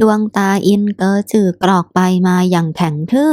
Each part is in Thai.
ดวงตาอินเกอจือกรอกไปมาอย่างแข็งทื่อ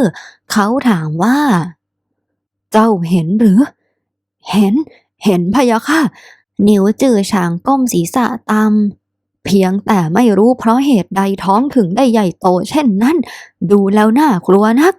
เขาถามว่า เจ้าเห็นหรือ เห็น เห็นพะยะค่ะ นิ้วจือฉางก้มศีรษะตำเพียงแต่ไม่รู้เพราะเหตุใดท้องถึงได้ใหญ่โตเช่นนั้น ดูแล้วน่ากลัวนัก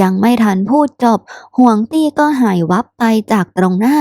ยังไม่ทันพูดจบ ห่วงตี้ก็หายวับไปจากตรงหน้า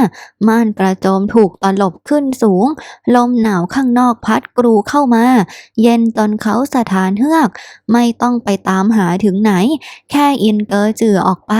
ม่านกระโจมถูกตลบขึ้นสูง ลมหนาวข้างนอกพัดกรูเข้ามา เย็นจนเขาสะท้านเฮือก ไม่ต้องไปตามหาถึงไหน แค่อินเกอร์จือออกไป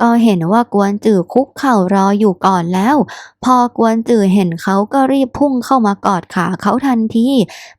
ก็เห็นว่ากวนจือคุกเข่ารออยู่ก่อนแล้ว พอกวนจือเห็นเขาก็รีบพุ่งเข้ามากอดขาเขาทันที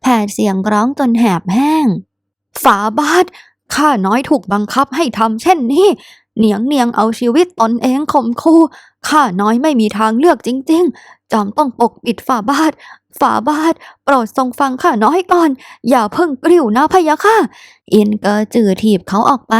แผดเสียงร้องจนแหบแห้ง ฝาบาท ข้าน้อยถูกบังคับให้ทำเช่นนี้เนียงเนียงเอาชีวิตตนเองข่มขู่ข้าน้อยไม่มีทางเลือกจริง ๆจอมต้องปกปิดฝาบาทฝาบาท โปรดทรงฟังข้าน้อยก่อน อย่าเพิ่งกริ้วนะพะยะค่ะ อินเกอจือถีบเขาออกไป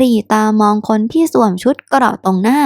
รีตามองคนที่สวมชุดเกราะตรงหน้า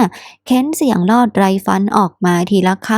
เค้นเสียงลอดไรฟันออกมาทีละค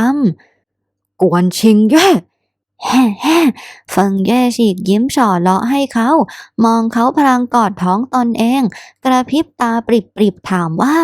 ำกวนชิงแย่ แฮ่แฮ่เฟิงแย่ฉีกยิ้มฉ่อเลาะให้เขา มองเขาพลางกอดท้องตนเอง กระพริบตาปริบปริบถามว่า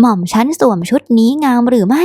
หม่อมฉันสวมชุดนี้งามหรือไม่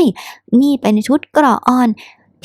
นี่เป็นชุดเกราะอ่อน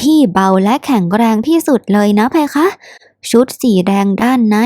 ที่เบาและแข็งแรงที่สุดเลยนะเพคะชุดสีแดงด้านใน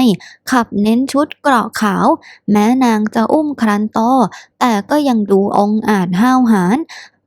ขับเน้นชุดเกราะขาว แม้นางจะอุ้มครันโต แต่ก็ยังดูองอาจห้าวหาญ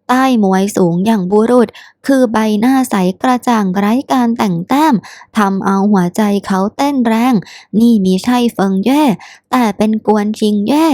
ใต้มวยสูงอย่างบุรุษ คือใบหน้าใสกระจ่างไร้การแต่งแต้มทำเอาหัวใจเขาเต้นแรง นี่มีใช่เฟิงแย่ แต่เป็นกวนชิงแย่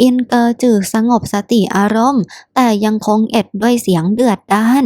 อินเกอจือสงบสติอารมณ์ แต่ยังคงเอ็ดด้วยเสียงเดือดด้าน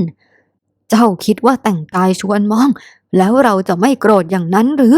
เจ้าคิดว่าแต่งกายชวนมอง แล้วเราจะไม่โกรธอย่างนั้นหรือ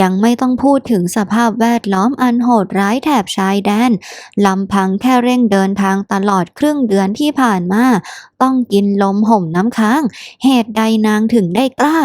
ยังไม่ต้องพูดถึงสภาพแวดล้อมอันโหดร้ายแถบชายแดนลำพังแค่เร่งเดินทางตลอดครึ่งเดือนที่ผ่านมา ต้องกินลมห่มน้ำค้าง เหตุใดนางถึงได้กล้า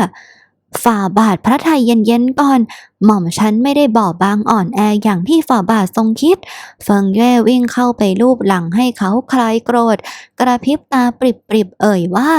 ฝ่าบาทพระไทยเย็นๆก่อน หม่อมฉันไม่ได้บอบบางอ่อนแออย่างที่ฝ่าบาททรงคิด เฟิงเย่วิ่งเข้าไปลูบหลังให้เขาคลายโกรธ กระพริบตาปริบๆเอ่ยว่า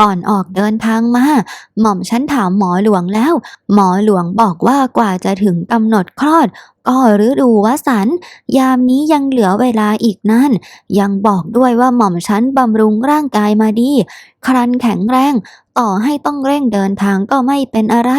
ก่อนออกเดินทางมา หม่อมฉันถามหมอหลวงแล้ว หมอหลวงบอกว่ากว่าจะถึงกำหนดคลอด ก็ฤดูวสันยามนี้ยังเหลือเวลาอีกนั่น ยังบอกด้วยว่าหม่อมฉันบำรุงร่างกายมาดี ครันแข็งแรง ต่อให้ต้องเร่งเดินทางก็ไม่เป็นอะไร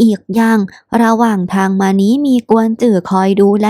อีกอย่างระหว่างทางมานี้มีกวนจื่อคอยดูแล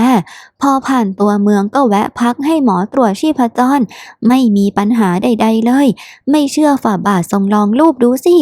พอผ่านตัวเมืองก็แวะพักให้หมอตรวจชีพจร ไม่มีปัญหาใด ๆเลย ไม่เชื่อฝ่าบาททรงลองรูปดูสิ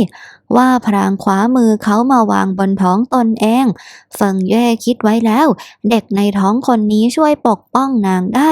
ว่าพรางขวามือเขามาวางบนท้องตนเอง เฟิงเย่คิดไว้แล้วเด็กในท้องคนนี้ช่วยปกป้องนางได้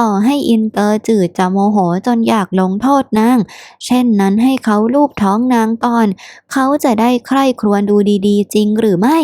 ต่อให้อินเกอร์จืดจะโมโหจนอยากลงโทษนาง เช่นนั้นให้เขาลูบท้องนางก่อน เขาจะได้ใคร่ครวญดูดีๆ จริงหรือไม่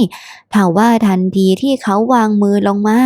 ถ้าว่าทันทีที่เขาวางมือลงมา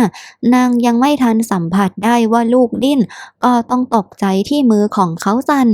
นางยังไม่ทันสัมผัสได้ว่าลูกดิ้น ก็ต้องตกใจที่มือของเขาสั่น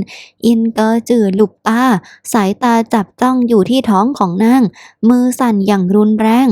อินเกอร์จืดหลุบตา สายตาจับจ้องอยู่ที่ท้องของนาง มือสั่นอย่างรุนแรง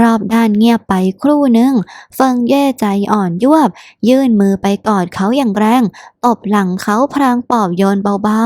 รอบด้านเงียบไปครู่หนึ่งเฟิงเย่ใจอ่อนยวบ ยื่นมือไปกอดเขาอย่างแรง ตบหลังเขาพรางปอบโยนเบา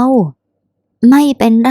ๆ ไม่เป็นไร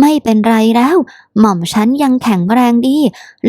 ไม่เป็นไรแล้ว หม่อมฉันยังแข็งแรงดี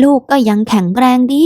ลูกก็ยังแข็งแรงดี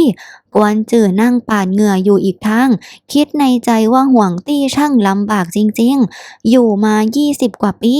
กวนจื่อนั่งปาดเหงื่ออยู่อีกทางคิดในใจว่าห่วงตี้ช่างลำบากจริงๆ อยู่มา 20 กว่าปี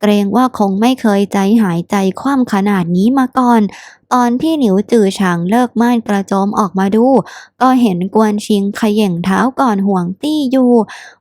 เกรงว่าคงไม่เคยใจหายใจคว่ำขนาดนี้มาก่อน ตอนที่หนิวจื่อฉางเลิกม่านกระโจมออกมาดู ก็เห็นกวนชิงขย่งเท้าก่อนห่วงตี้อยู่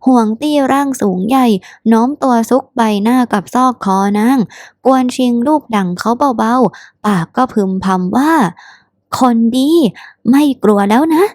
ห่วงตี้ร่างสูงใหญ่โน้มตัวซุกใบหน้ากับซอกคอนางกวนชิงลูบดังเขาเบาๆ ปากก็พึมพำว่า คนดีไม่กลัวแล้วนะ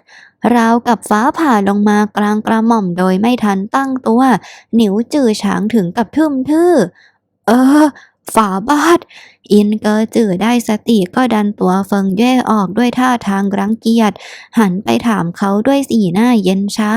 ราวกับฟ้าผ่าลงมากลางกระหม่อมโดยไม่ทันตั้งตัว หนิวจือฉางถึงกับทึมทื่อ เออ ฝาบาท อินเกอจือได้สติก็ดันตัวเฟิงเย่ออกด้วยท่าทางรังเกียจ หันไปถามเขาด้วยสีหน้าเย็นชา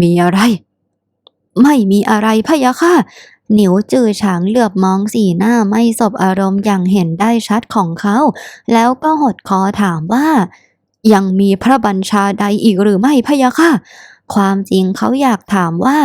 มีอะไร ไม่มีอะไรพะยะค่ะ หนิวจือฉางเหลือบมองสีหน้าไม่สบอารมณ์อย่างเห็นได้ชัดของเขา แล้วก็หดคอถามว่า ยังมีพระบัญชาใดอีกหรือไม่พะยะค่ะ ความจริงเขาอยากถามว่า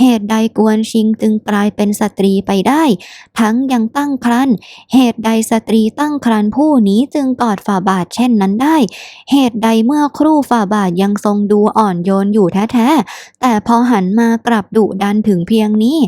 เหตุใดกวนชิงจึงกลายเป็นสตรีไปได้ ทั้งยังตั้งครรภ์เหตุใดสตรีตั้งครรภ์ผู้นี้จึงกอดฝ่าบาทเช่นนั้นได้ เหตุใดเมื่อครู่ฝ่าบาทยังทรงดูอ่อนโยนอยู่แท้ๆแต่พอหันมากลับดุดันถึงเพียงนี้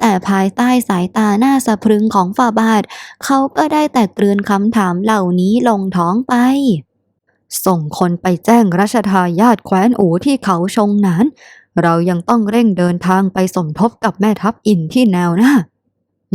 แต่ภายใต้สายตาหน้าสะพรึงของฝ่าบาท เขาก็ได้แต่กลืนคำถามเหล่านี้ลงท้องไป ส่งคนไปแจ้งรัชทายาทแคว้นอูที่เขาชงนาน เรายังต้องเร่งเดินทางไปสมทบกับแม่ทัพอินที่แนวหน้า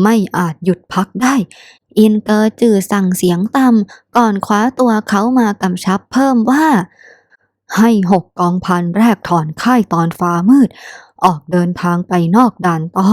ไม่อาจหยุดพักได้ อินเกอร์จือสั่งเสียงต่ำก่อนคว้าตัวเขามากำชับเพิ่มว่า ให้หกกองพันแรกถอนค่ายตอนฟ้ามืด ออกเดินทางไปนอกด่านต่อ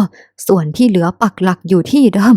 ส่วนที่เหลือปักหลักอยู่ที่เดิม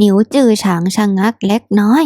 นิ้วจือฉางชะงักเล็กน้อย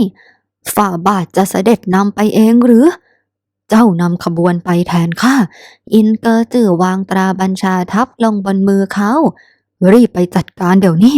ฝ่าบาทจะเสด็จนำไปเองหรือ เจ้านำขบวนไปแทนข้า อินเกอร์จือวางตราบัญชาทับลงบนมือเขา รีบไปจัดการเดี๋ยวนี้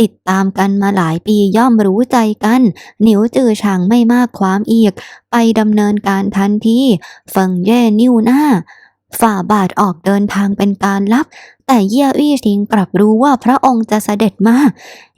ติดตามกันมาหลายปีย่อมรู้ใจกัน หนิวจือฉางไม่มากความอีก ไปดำเนินการทันทีเฟิงเย่นิ้วหน้า ฝ่าบาทออกเดินทางเป็นการลับ แต่เยี่ยอี้ทิงกลับรู้ว่าพระองค์จะเสด็จมา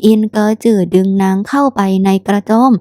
อินเกอจือดึงนางเข้าไปในกระโจม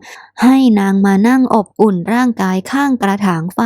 ให้นางมานั่งอบอุ่นร่างกายข้างกระถางไฟ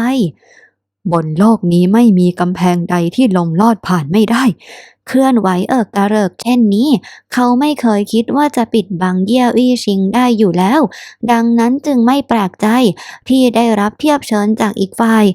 บนโลกนี้ไม่มีกำแพงใดที่ลมลอดผ่านไม่ได้ เคลื่อนไหวเอิกกระเริกเช่นนี้ เขาไม่เคยคิดว่าจะปิดบังเยี่ยอี้ชิงได้อยู่แล้ว ดังนั้นจึงไม่แปลกใจที่ได้รับเทียบเชิญจากอีกฝ่าย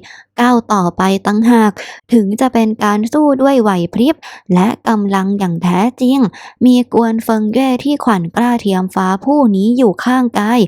ก้าวต่อไปตั้งหาก ถึงจะเป็นการสู้ด้วยไหวพริบ และกำลังอย่างแท้จริง มีกวนเฟิงเย่ที่ขวัญกล้าเทียมฟ้าผู้นี้อยู่ข้างกาย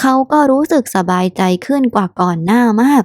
เขาก็รู้สึกสบายใจขึ้นกว่าก่อนหน้ามาก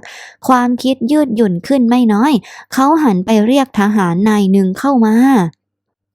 ความคิดยืดหยุ่นขึ้นไม่น้อย เขาหันไปเรียกทหารนายหนึ่งเข้ามา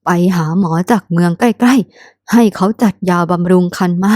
ไปหาหมอจากเมืองใกล้ๆ ให้เขาจัดยาบำรุงคันมา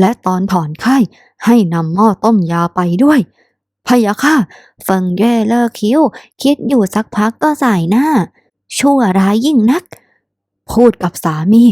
และตอนถอนไข้ให้นำหม้อต้มยาไปด้วยพะยะค่ะเฟิงเย่เลิกคิ้ว คิดอยู่สักพักก็สายหน้า ชั่วร้ายยิ่งนัก พูดกับสามี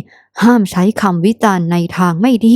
ห้ามใช้คำวิจารณ์ในทางไม่ดี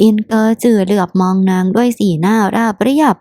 อินเกอร์จือเหลือบมองนางด้วยสีหน้าราบเรียบ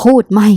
พูดไม่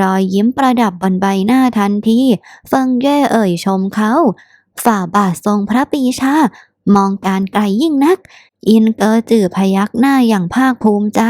รอยยิ้มประดับบนใบหน้าทันที เฟิงเย่เอ่ยชมเขา ฝ่าบาททรงพระปีชา มองการไกลยิ่งนัก อินเกอร์จือพยักหน้าอย่างภาคภูมิใจ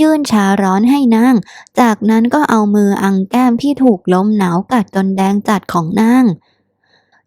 ยื่นชาร้อนให้นาง จากนั้นก็เอามืออังแก้มที่ถูกลมหนาวกัดจนแดงจัดของนาง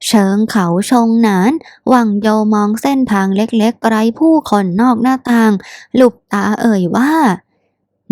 เชิงเขาชงหนาน หวังโยมองเส้นทางเล็กๆไร้ผู้คนนอกหน้าต่าง หลุบตาเอ่ยว่า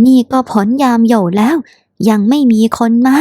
นี่ก็ผลยามโหยแล้ว ยังไม่มีคนมา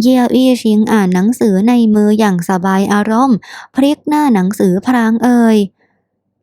เยี่ยอี้ชิงอ่านหนังสือในมืออย่างสบายอารมณ์ พลิกหน้าหนังสือพรางเอ่ย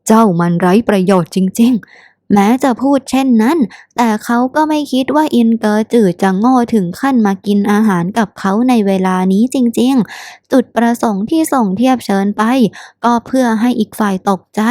เจ้ามันไร้ประโยชน์จริง ๆ แม้จะพูดเช่นนั้น แต่เขาก็ไม่คิดว่าอินเกอร์จือจะโง่ถึงขั้นมากินอาหารกับเขาในเวลานี้จริงๆ จุดประสงค์ที่ส่งเทียบเชิญไป ก็เพื่อให้อีกฝ่ายตกใจ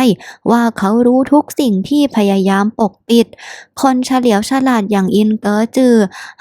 ว่าเขารู้ทุกสิ่งที่พยายามปกปิด คนเฉลียวฉลาดอย่างอินเกอร์จือ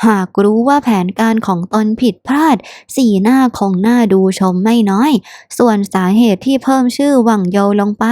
หากรู้ว่าแผนการของตนผิดพลาด สีหน้าคงน่าดูชมไม่น้อย ส่วนสาเหตุที่เพิ่มชื่อหวังโยลงไป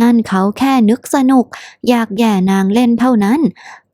นั่นเขาแค่นึกสนุก อยากแย่นางเล่นเท่านั้น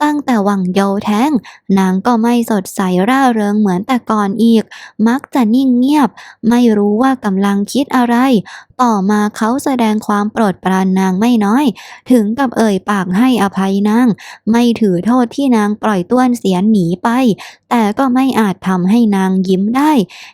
ตั้งแต่วังโยแท้ง นางก็ไม่สดใสร่าเริงเหมือนแต่ก่อนอีก มักจะนิ่งเงียบ ไม่รู้ว่ากำลังคิดอะไร ต่อมาเขาแสดงความโปรดปรานนางไม่น้อย ถึงกับเอ่ยปากให้อภัยนาง ไม่ถือโทษที่นางปล่อยต้วนเสียนหนีไป แต่ก็ไม่อาจทำให้นางยิ้มได้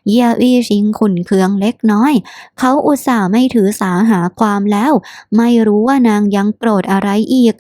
เยียวีชิงขุนเคืองเล็กน้อย เขาอุตส่าห์ไม่ถือสาหาความแล้ว ไม่รู้ว่านางยังโกรธอะไรอีก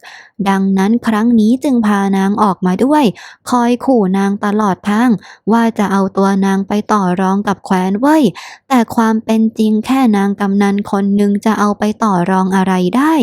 ดังนั้นครั้งนี้จึงพานางออกมาด้วย คอยขู่นางตลอดทาง ว่าจะเอาตัวนางไปต่อรองกับแคว้นเว้ย แต่ความเป็นจริงแค่นางกำนันคนหนึ่งจะเอาไปต่อรองอะไรได้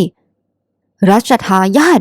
รัชทายาท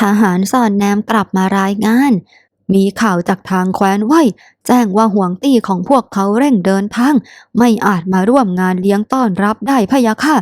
ทหารสอนแนมกลับมารายงาน มีข่าวจากทางแคว้นไว้แจ้งว่าห่วงตี้ของพวกเขาเร่งเดินทาง ไม่อาจมาร่วมงานเลี้ยงต้อนรับได้พะยะค่ะ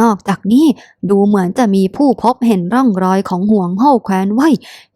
นอกจากนี้ดูเหมือนจะมีผู้พบเห็นร่องรอยของห่วงโฮ่แคว้นไว้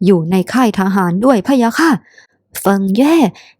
อยู่ในค่ายทหารด้วยพะยะค่ะเฟิงแย่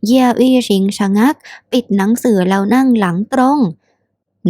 เย่อี้ชิงชะงัก ปิดหนังสือแล้วนั่งหลังตรง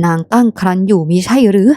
นางตั้งครรภ์อยู่มิใช่หรือ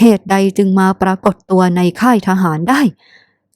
เหตุใดจึงมาปรากฏตัวในค่ายทหารได้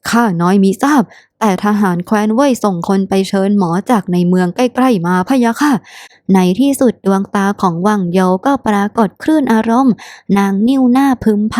ข้าน้อยมิทราบ แต่ทหารแคว้นเว่ยส่งคนไปเชิญหมอจากในเมืองใกล้ๆมาพะยะค่ะ ในที่สุดดวงตาของวังโยก็ปรากฏคลื่นอารมณ์ นางนิ้วหน้าพึมพ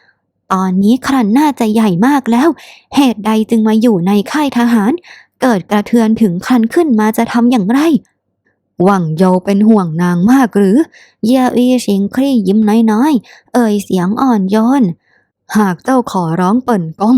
ำตอนนี้ครันน่าจะใหญ่มากแล้ว เหตุใดจึงมาอยู่ในค่ายทหาร เกิดกระเทือนถึงครันขึ้นมาจะทำอย่างไรวังโยเป็นห่วงนางมากหรือ เยอีชิงครี่ยิ้มน้อยๆ เอ่ยเสียงอ่อนโยน หากเจ้าขอร้องเปิ่นกง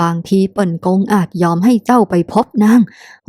บางทีเปิ่นกงอาจยอมให้เจ้าไปพบนาง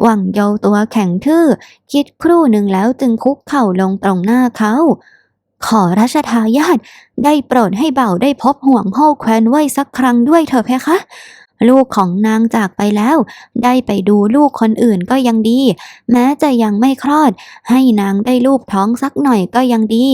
หวังโยาตัวแข็งทื่อ คิดครู่หนึ่งแล้วจึงคุกเข่าลงตรงหน้าเขา ขอรัชทายาทได้โปรดให้เบ่าได้พบห่วงโฮ่แคว้นไว้สักครั้งด้วยเถอะเพคะ ลูกของนางจากไปแล้ว ได้ไปดูลูกคนอื่นก็ยังดี แม้จะยังไม่คลอด ให้นางได้ลูบท้องสักหน่อยก็ยังดี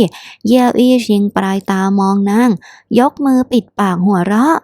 เย่อี้ชิงปลายตามองนาง ยกมือปิดปากหัวเราะ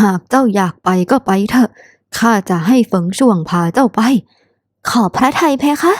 หากเจ้าอยากไปก็ไปเถอะ ข้าจะให้เฟิงช่วงพาเจ้าไป ขอพระไทยเพคะ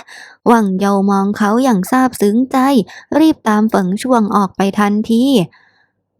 วังเยามองเขาอย่างซาบซึ้งใจ รีบตามเฟิงช่วงออกไปทันที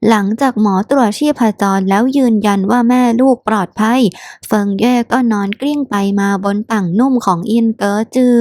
หลังจากหมอตรวจชีพจรแล้วยืนยันว่าแม่ลูกปลอดภัย เฟิงเย่ก็นอนกลิ้งไปมาบนต่างนุ่มของอินเกอจือ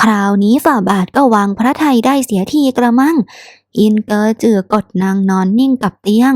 คราวนี้ฝ่าบาทก็วางพระไทยได้เสียทีกระมัง อินเกอจือกดนางนอนนิ่งกับเตียง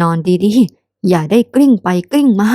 นอนดีๆ อย่าได้กลิ้งไปกลิ้งมา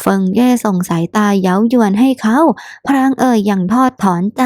เฟิงเย่ส่งสายตาเย้ายวนให้เขา พรางเอ่ยอย่างทอดถอนใจ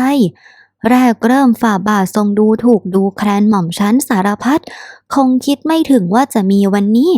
แรกเริ่มฝ่าบาททรงดูถูกดูแคลนหม่อมชั้นสารพัดคงคิดไม่ถึงว่าจะมีวันนี้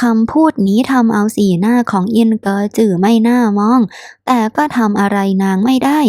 คำพูดนี้ทำเอาสีหน้าของอินเกอจือไม่น่ามอง แต่ก็ทำอะไรนางไม่ได้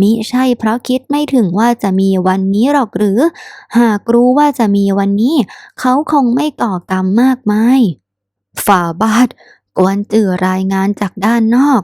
มิใช่เพราะคิดไม่ถึงว่าจะมีวันนี้หรอกหรือ หากรู้ว่าจะมีวันนี้ เขาคงไม่ก่อกรรมมากมาย ฝ่าบาทกวนจือรายงานจากด้านนอก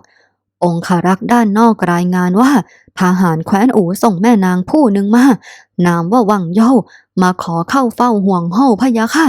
องคารักษ์ด้านนอกรายงานว่า ทหารแคว้นอูส่งแม่นางผู้หนึ่งมา นามว่าวังเย่ามาขอเข้าเฝ้าห่วงโฮ่พะยะค่ะ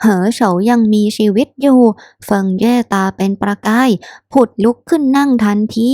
เหอเฉายังมีชีวิตอยู่ เฟิงเย่ตาเป็นประกาย ผุดลุกขึ้นนั่งทันที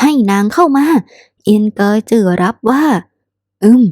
ให้นางเข้ามา อินเกอจือรับว่า อืม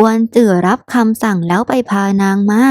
กวนจือรับคำสั่งแล้วไปพานางมา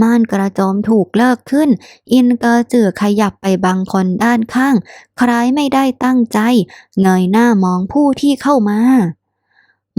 ม่านกระโจมถูกเลิกขึ้น อินเกอจือขยับไปบังคนด้านข้าง คล้ายไม่ได้ตั้งใจ เงยหน้ามองผู้ที่เข้ามา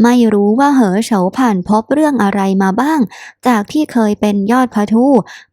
ไม่รู้ว่าเหอเฉาผ่านพบเรื่องอะไรมาบ้าง จากที่เคยเป็นยอดพระทู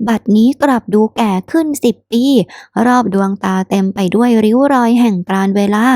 บัดนี้กลับดูแก่ขึ้นสิบปี รอบดวงตาเต็มไปด้วยริ้วรอยแห่งการเวลา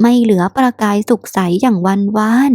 ไม่เหลือประกายสุขใสอย่างวันวาน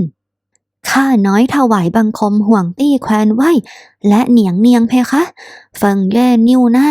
ข้าน้อยถวายบังคมห่วงตี้แควนไว้และเหนียงเนียงเพคะเฟิงแย่นิ้วหน้า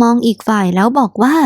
มองอีกฝ่ายแล้วบอกว่า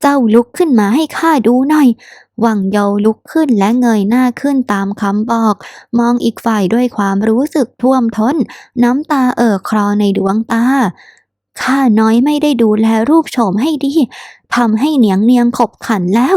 เจ้าลุกขึ้นมาให้ข้าดูหน่อย วังเยาลุกขึ้นและเงยหน้าขึ้นตามคำบอก มองอีกฝ่ายด้วยความรู้สึกท่วมท้น น้ำตาเอ่อคลอในดวงตา ข้าน้อยไม่ได้ดูแลรูปโฉมให้ดีทำให้เหนียงเนียงขบขันแล้ว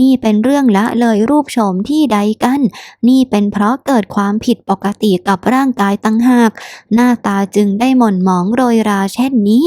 นี่เป็นเรื่องละเลยรูปโฉมที่ใดกัน นี่เป็นเพราะเกิดความผิดปกติกับร่างกายตั้งหาก หน้าตาจึงได้หม่นหมองโรยราเช่นนี้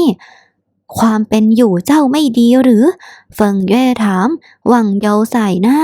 ความเป็นอยู่เจ้าไม่ดีหรือ เฟิงเย่ถาม หวังเยาใสายหน้า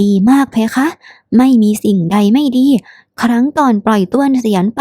ดีมากเพคะ ไม่มีสิ่งใดไม่ดีครั้งก่อนปล่อยต้วนเสียนไป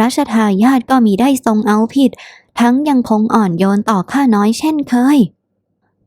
รัชทายาทก็มีได้ทรงเอาผิด ทั้งยังคงอ่อนโยนต่อข้าน้อยเช่นเคย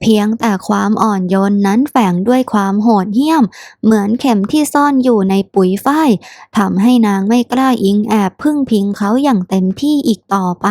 เพียงแต่ความอ่อนโยนนั้นแฝงด้วยความโหดเหี้ยม เหมือนเข็มที่ซ่อนอยู่ในปุ๋ยฝ้ายทำให้นางไม่กล้าอิงแอบพึ่งพิงเขาอย่างเต็มที่อีกต่อไป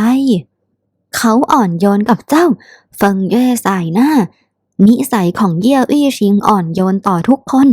เขาอ่อนโยนกับเจ้า เฟิงเย่สายหน้านิสัยของเยี่ยวอี้ชิงอ่อนโยนต่อทุกคน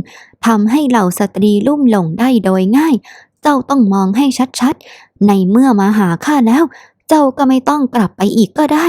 ทำให้เหล่าสตรีลุ่มหลงได้โดยง่าย เจ้าต้องมองให้ชัดๆ ในเมื่อมาหาข้าแล้ว เจ้าก็ไม่ต้องกลับไปอีกก็ได้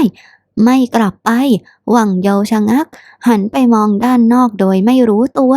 ไม่กลับไป หวังเยาชะงัก หันไปมองด้านนอกโดยไม่รู้ตัว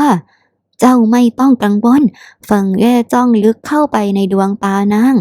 เจ้าไม่ต้องกังวลเฟิงเย่จ้องลึกเข้าไปในดวงตานาง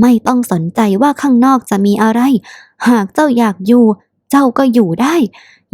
ไม่ต้องสนใจว่าข้างนอกจะมีอะไร หากเจ้าอยากอยู่ เจ้าก็อยู่ได้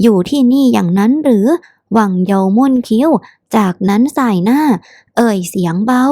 อยู่ที่นี่อย่างนั้นหรือ หวังเยามุ่นคิ้ว จากนั้นสายหน้า เอ่ยเสียงเบา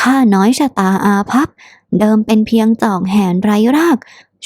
ข้าน้อยชะตาอาภัพเดิมเป็นเพียงจอกแหนไร้ราก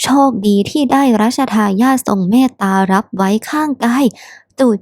โชคดีที่ได้รัชทายาททรงเมตตารับไว้ข้างกาย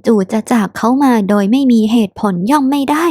จู่ๆจะจากเขามาโดยไม่มีเหตุผลย่อมไม่ได้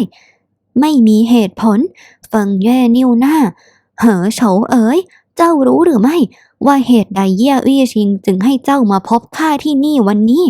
ไม่มีเหตุผลเฟิงเย่นิ้วหน้า เหอโฉาเอ๋ย เจ้ารู้หรือไม่ ว่าเหตุใดเย่อี้ชิงจึงให้เจ้ามาพบข้าที่นี่วันนี้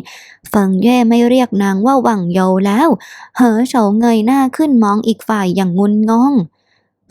เฟิงเย่ไม่เรียกนางว่าหวังโยแล้ว เหอโฉาเงยหน้าขึ้นมองอีกฝ่ายอย่างงุนงง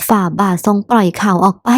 ฝ่าบาททรงปล่อยข่าวออกไป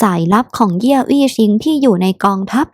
สายลับของเยี่ยอี้ชิงที่อยู่ในกองทัพ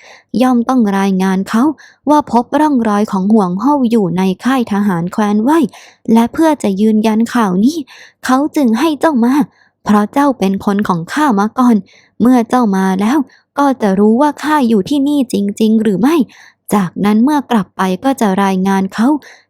ย่อมต้องรายงานเขาว่าพบร่องรอยของห่วงเฮาอยู่ในค่ายทหารแคว้นไว้ และเพื่อจะยืนยันข่าวนี้ เขาจึงให้เจ้ามา เพราะเจ้าเป็นคนของข้ามาก่อน เมื่อเจ้ามาแล้ว ก็จะรู้ว่าข้าอยู่ที่นี่จริง ๆ หรือไม่ จากนั้นเมื่อกลับไปก็จะรายงานเขา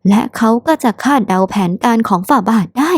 และเขาก็จะคาดเดาแผนการของฝ่าบาทได้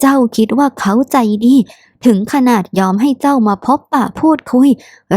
เจ้าคิดว่าเขาใจดี ถึงขนาดยอมให้เจ้ามาพบปะพูดคุย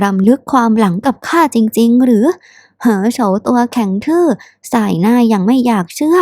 รำลึกความหลังกับข้าจริง ๆ หรือ เหอโฉตัวแข็งทื่อ สายหน้ายังไม่อยากเชื่อ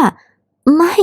ไม่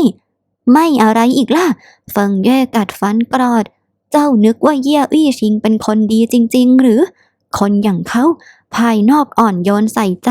ไม่อะไรอีกล่ะ เฟิงเย่กัดฟันกรอด เจ้านึกว่าเย่อี้ชิงเป็นคนดีจริง ๆ หรือ คนอย่างเขา ภายนอกอ่อนโยนใส่ใจ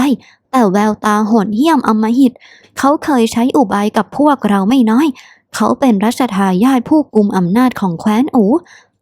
แต่แววตาโหดเหี้ยมอำมหิต เขาเคยใช้อุบายกับพวกเราไม่น้อย เขาเป็นรัชทายาทผู้กุมอำนาจของแคว้นอู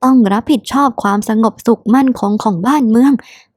ต้องรับผิดชอบความสงบสุขมั่นคงของบ้านเมือง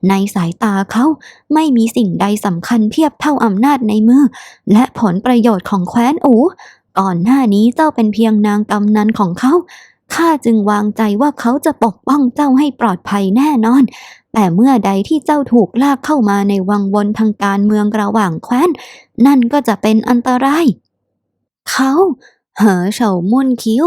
ในสายตาเขาไม่มีสิ่งใดสำคัญเทียบเท่าอำนาจในมือ และผลประโยชน์ของแคว้นอู ก่อนหน้านี้เจ้าเป็นเพียงนางกำนันของเขาข้าจึงวางใจว่าเขาจะปกป้องเจ้าให้ปลอดภัยแน่นอน แต่เมื่อใดที่เจ้าถูกลากเข้ามาในวังวนทางการเมืองระหว่างแคว้น นั่นก็จะเป็นอันตราย เขา เหอเฉามุ่นคิ้ว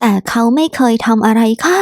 แต่เขาไม่เคยทำอะไรค่ะ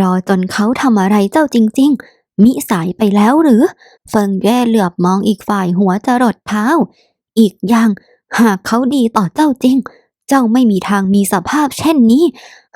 รอจนเขาทำอะไรเจ้าจริง ๆ มิสายไปแล้วหรือ เฟิงแย่เหลือบมองอีกฝ่ายหัวจะรดเท้า อีกอย่าง หากเขาดีต่อเจ้าจริง เจ้าไม่มีทางมีสภาพเช่นนี้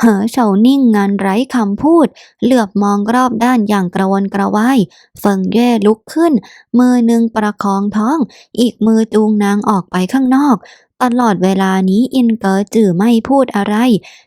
เหอเฉานิ่งงานไร้คำพูด เหลือบมองรอบด้านอย่างกระวนกระวาย เฟิงแย่ลุกขึ้น มือหนึ่งประคองท้อง อีกมือจูงนางออกไปข้างนอก ตลอดเวลานี้อินเกอจือไม่พูดอะไร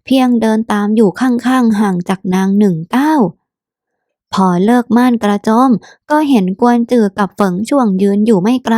เพียงเดินตามอยู่ข้างๆห่างจากนางหนึ่งก้าวพอเลิกม่านกระโจม ก็เห็นกวนจือกับเฟิงช่วงยืนอยู่ไม่ไกล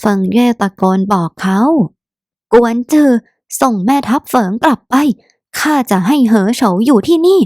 เฟิงเย่ตะโกนบอกเขา กวนจือส่งแม่ทัพเฟิงกลับไปข้าจะให้เหอเฉาอยู่ที่นี่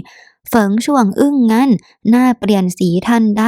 เฟิงช่วงอึ้งงั้น หน้าเปลี่ยนสีทันใด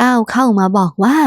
ก้าวเข้ามาบอกว่า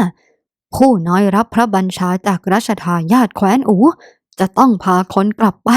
ผู้น้อยรับพระบัญชาจากรัชทายาทแคว้นอู จะต้องพาคนกลับไป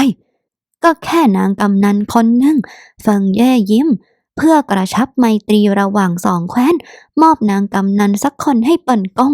ก็แค่นางกำนันคนหนึ่งเฟิงแย่ยิ้ม เพื่อกระชับไมตรีระหว่างสองแคว้น มอบนางกำนันสักคนให้เปิ่นกง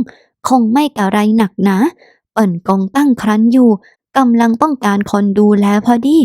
คงไม่กระไรหนักหนาเปิ่นกงตั้งครั้นอยู่กำลังต้องการคนดูแลพอดี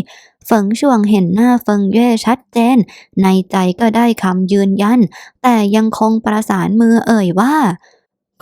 เฟิงช่วงเห็นหน้าเฟิงเย่ชัดเจน ในใจก็ได้คำยืนยัน แต่ยังคงประสานมือเอ่ยว่า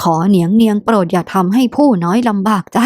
ขอเหนียงเนียงโปรดอย่าทำให้ผู้น้อยลำบากใจ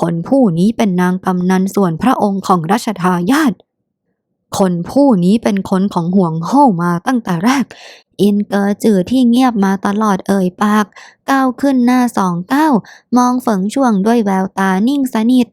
คนผู้นี้เป็นนางกำนันส่วนพระองค์ของรัชทายาทคนผู้นี้เป็นคนของห่วงโฮ่มาตั้งแต่แรก อินเกอจือที่เงียบมาตลอดเอ่ยปาก ก้าวขึ้นหน้าสองก้าว มองเฟิงช่วงด้วยแววตานิ่งสนิท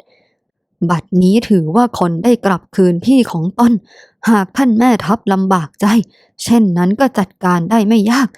บัดนี้ถือว่าคนได้กลับคืนพี่ของตนหากท่านแม่ทัพลำบากใจ เช่นนั้นก็จัดการได้ไม่ยาก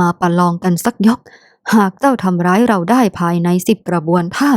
มาประลองกันสักยก หากเจ้าทำร้ายเราได้ภายในสิบกระบวนท่า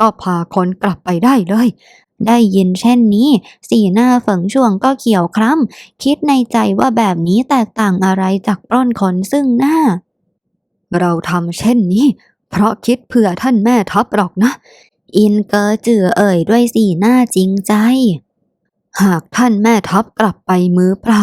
ก็พาคนกลับไปได้เลย ได้ยินเช่นนี้ สีหน้าเฟิงช่วงก็เขียวคล้ำ คิดในใจว่าแบบนี้แตกต่างอะไรจากปล้นคนซึ่งหน้า เราทำเช่นนี้ เพราะคิดเผื่อท่านแม่ทัพหรอกนะ อินเกอจือเอ่ยด้วยสีหน้าจริงใจหากท่านแม่ทัพกลับไปมือเปล่า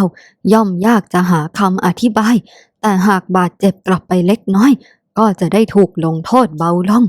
ย่อมยากจะหาคำอธิบาย แต่หากบาดเจ็บกลับไปเล็กน้อย ก็จะได้ถูกลงโทษเบาลง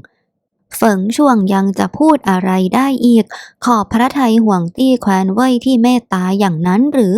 เฟิงช่วงยังจะพูดอะไรได้อีก ขอบพระไทยห่วงตี้แควนเว่ยที่เมตตาอย่างนั้นหรือ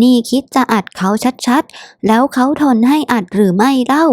นี่คิดจะอัดเขาชัดๆ แล้วเขาทนให้อัดหรือไม่เล่า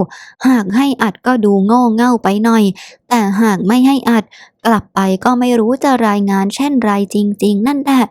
หากให้อัดก็ดูโง่เง่าไปหน่อย แต่หากไม่ให้อัด กลับไปก็ไม่รู้จะรายงานเช่นไรจริง ๆ นั่นแหละ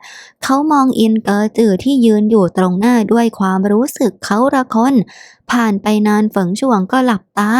เขามองอินเกอร์จือที่ยืนอยู่ตรงหน้าด้วยความรู้สึกเขาระคน ผ่านไปนานเฝิงช่วงก็หลับตา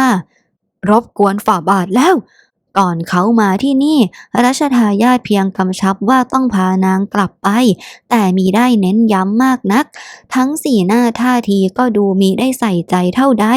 รบกวนฝ่าบาทแล้ว ก่อนเขามาที่นี่รัชทายาทเพียงกำชับว่าต้องพานางกลับไป แต่มีได้เน้นย้ำมากนัก ทั้งสีหน้าท่าทีก็ดูมีได้ใส่ใจเท่าใด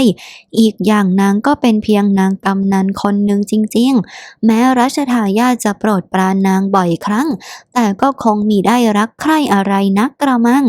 อีกอย่างนางก็เป็นเพียงนางกำนันคนหนึ่งจริง ๆ แม้รัชทายาทจะโปรดปรานนางบ่อยครั้ง แต่ก็คงมีได้รักใคร่อะไรนักกระมัง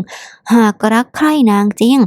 หากรักใคร่นางจริง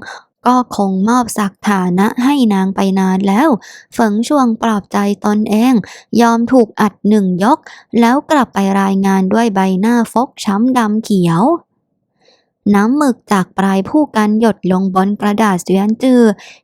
ก็คงมอบศักฐานะให้นางไปนานแล้ว เฟิงช่วงปลอบใจตนเอง ยอมถูกอัดหนึ่งยก แล้วกลับไปรายงานด้วยใบหน้าฟกช้ำดำเขียวน้ำหมึกจากปลายผู้กันหยดลงบนกระดาษเสียนจือ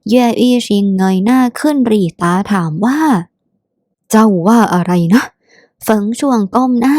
เย่อี้ชิงเงยหน้าขึ้นรีตาถามว่า เจ้าว่าอะไรนะเฟิงช่วงก้มหน้า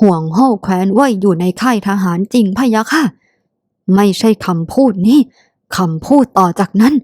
ห่วงโห่แคว้นเว่ยอยู่ในค่ายทหารจริงพะยะค่ะ ไม่ใช่คำพูดนี้ คำพูดต่อจากนั้น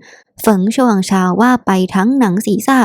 เฟิงช่วงชาว่าไปทั้งหนังศีรษะ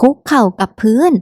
คุกเข่ากับพื้น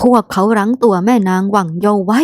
พวกเขารั้งตัวแม่นางหวังโยไว้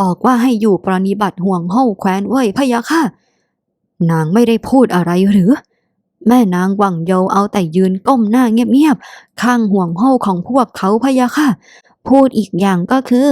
บอกว่าให้อยู่ปรนิบัติห่วงโห่แคว้นเว่ยพะยะค่ะ นางไม่ได้พูดอะไรหรือ แม่นางหวังโยเอาแต่ยืนก้มหน้าเงียบๆข้างห่วงโห่ของพวกเขาพะยะค่ะ พูดอีกอย่างก็คือ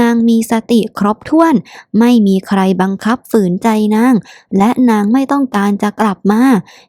นางมีสติครบถ้วน ไม่มีใครบังคับฝืนใจนาง และนางไม่ต้องการจะกลับมา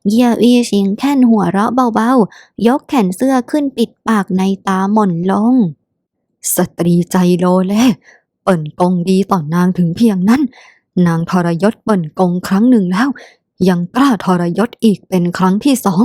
เยี่ยวีชิงแค่นหัวเราะเบาๆ ยกแขนเสื้อขึ้นปิดปากในตาหม่นลง สตรีใจโลเลเปิ่นกงดีต่อนางถึงเพียงนั้น นางทรยศเปิ่นกงครั้งหนึ่งแล้ว ยังกล้าทรยศอีกเป็นครั้งที่สอง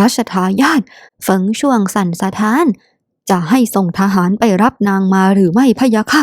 รัชทายาทเฟิงช่วงสั่นสะท้าน จะให้ส่งทหารไปรับนางมาหรือไม่พะยะค่ะ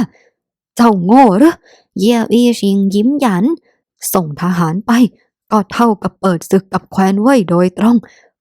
เจ้าโง่หรือเย่ยวีชิงยิ้มหยัน ส่งทหารไป ก็เท่ากับเปิดศึกกับแคว้นเว่ยโดยตรง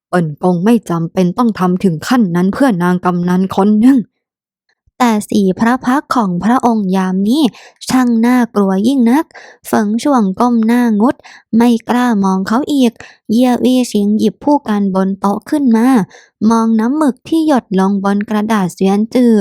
เปิ่นกงไม่จำเป็นต้องทำถึงขั้นนั้นเพื่อนางกำนันคนหนึ่ง แต่สีพระพักของพระองค์ยามนี้ ช่างน่ากลัวยิ่งนัก เฟิงช่วงก้มหน้างดไม่กล้ามองเขาอีก เยี่ยวีชิงหยิบผู้กันบนโต๊ะขึ้นมา มองน้ำหมึกที่หยดลงบนกระดาษเสียนจือ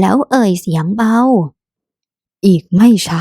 แล้วเอ่ยเสียงเบา อีกไม่ช้า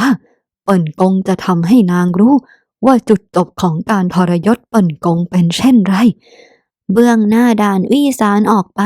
เปิ่นกงจะทำให้นางรู้ว่าจุดจบของการทรยศเปิ่นกงเป็นเช่นไร เบื้องหน้าด่านวี่ซานออกไป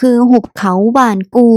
คือหุบเขาหวานกู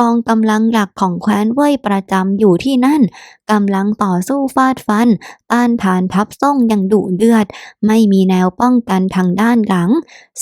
กองกำลังหลักของแคว้นเว่ยประจำอยู่ที่นั่นกำลังต่อสู้ฟาดฟัน ต้านทานทับซ่งอย่างดุเดือด ไม่มีแนวป้องกันทางด้านหลัง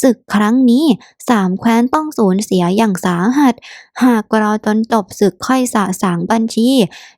ศึกครั้งนี้สามแคว้นต้องสูญเสียอย่างสาหัส หากรอจนจบศึกค่อยสะสางบัญชี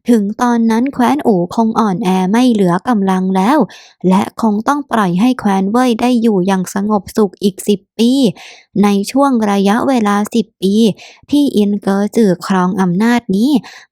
ถึงตอนนั้นแคว้นอู่คงอ่อนแอไม่เหลือกำลังแล้ว และคงต้องปล่อยให้แคว้นเว่ยได้อยู่อย่างสงบสุขอีกสิบปี ในช่วงระยะเวลาสิบปี ที่อินเกอร์จือครองอำนาจนี้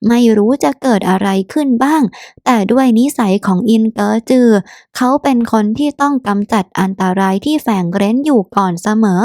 ไม่รู้จะเกิดอะไรขึ้นบ้าง แต่ด้วยนิสัยของอินเกอร์จือ เขาเป็นคนที่ต้องกำจัดอันตรายที่แฝงเร้นอยู่ก่อนเสมอ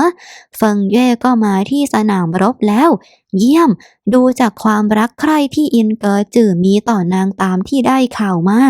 เฟิงเย่ก็มาที่สนามรบแล้ว เยี่ยม ดูจากความรักใคร่ที่อินเกอร์จือมีต่อนางตามที่ได้ข่าวมา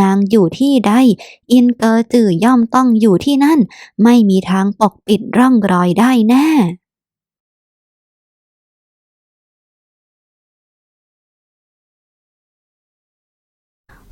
นางอยู่ที่ใด อินเกอร์จือย่อมต้องอยู่ที่นั่น ไม่มีทางปกปิดร่องรอยได้แน่